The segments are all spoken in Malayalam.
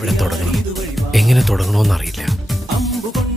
എവിടെ തുടങ്ങണം? എങ്ങനെ തുടങ്ങണമെന്നറിയില്ല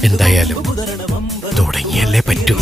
എന്തായാലും തുടങ്ങിയല്ലേ പറ്റൂ.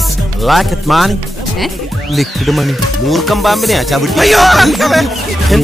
ലിക്വിഡ് മണി മൂർക്കം പാമ്പിനെയാ ചവിട്ടി.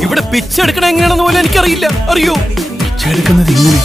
ഇവിടെ പിച്ചെടുക്കണ എങ്ങനെയാണെന്ന് പോലും എനിക്കറിയില്ല. അറിയോ? പിച്ചെടുക്കുന്നത് ഇങ്ങനെ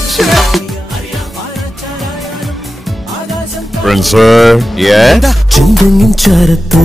ചെന്തെങ്ങിൻ ചാരത്ത്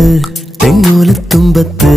തെങ്ങോലത്തുമ്പത്ത്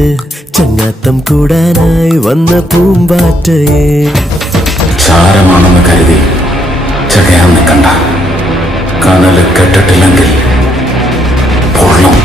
ചങ്ങാത്തം കൂടാനായി വന്ന പൂമ്പാറ്റയെ. ചാരമാണെന്ന് കരുതി ചകയാൻ നിൽക്കണ്ട. കനൽ കെട്ടിട്ടില്ലെങ്കിൽ പൊള്ളും.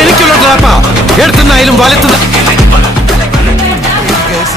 എനിക്കുള്ള ട്രാപ്പാ. എടുത്തുന്നായാലും വലത്തുന്ന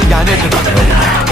ഞാൻ